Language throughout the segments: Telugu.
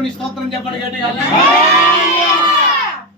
దేవుని స్తోత్రం చెప్పండి గట్టిగా.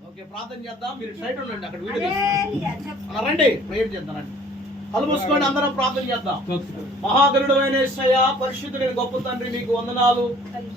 ఓకే ప్రార్థన చేద్దాం. మీరు సైడ్ ఉండండి అక్కడ వీడియో రండి ప్రేయర్ చేద్దానండి కళ్ళు మూసుకోండి అందరం ప్రార్థన చేద్దాం. మహాగరుడమైన యేసయ్య పరిశుద్ధుడైన గొప్ప తండ్రి మీకు వందనాలు.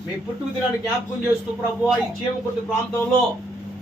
మీ పుట్టుకు దినాన్ని జ్ఞాపకం చేస్తూ ప్రభు ఈ చీమకుర్తి ప్రాంతంలో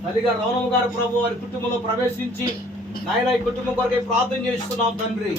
తల్లిగా రవణమ్మ గారు ప్రభు వారి కుటుంబంలో ప్రవేశించి నాయన ఈ కుటుంబం కొరకై ప్రార్థన చేస్తున్నాం తండ్రి.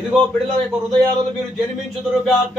ఇదిగో బిడ్డల యొక్క హృదయాలను మీరు జన్మించుదురు గాక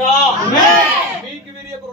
మీకు వీరి యొక్క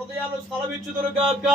హృదయాలు స్థలమిచ్చుదురు గాక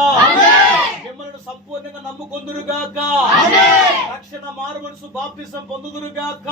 మిమ్మల్ని సంపూర్ణంగా నమ్ముకొందురు గాక రక్షణ మారు మనసు బాప్తిసం పొందుదురు గాక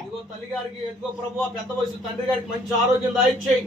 ఇదిగో తల్లి గారికి ఎదుగో ప్రభు పెద్ద వయసు తండ్రి గారికి మంచి ఆరోగ్యం దాయిచ్చేయి.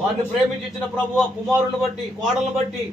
వారిని ప్రేమించిన ప్రభు కుమారుని బట్టి కోడలను బట్టి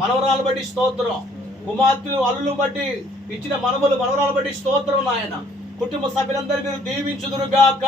మనవరాలు బట్టి స్తోత్రం. కుమార్తెలు అల్లులు బట్టి ఇచ్చిన మనవలు మనవరాలు బట్టి స్తోత్రం నాయన. కుటుంబ సభ్యులందరూ మీరు దీవించుదురు గాక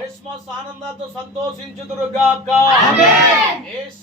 క్రిస్మస్ ఆనందాలతో సంతోషించుదురు గాక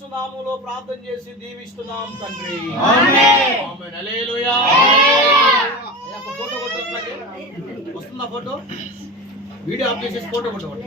యేసు నామములో ప్రార్థన చేసి దీవిస్తున్నాం తండ్రి. ఫోటో కొట్టు. వస్తుందా ఫోటో? వీడియో ఆఫ్ చేసేసి ఫోటో కొట్టవచ్చు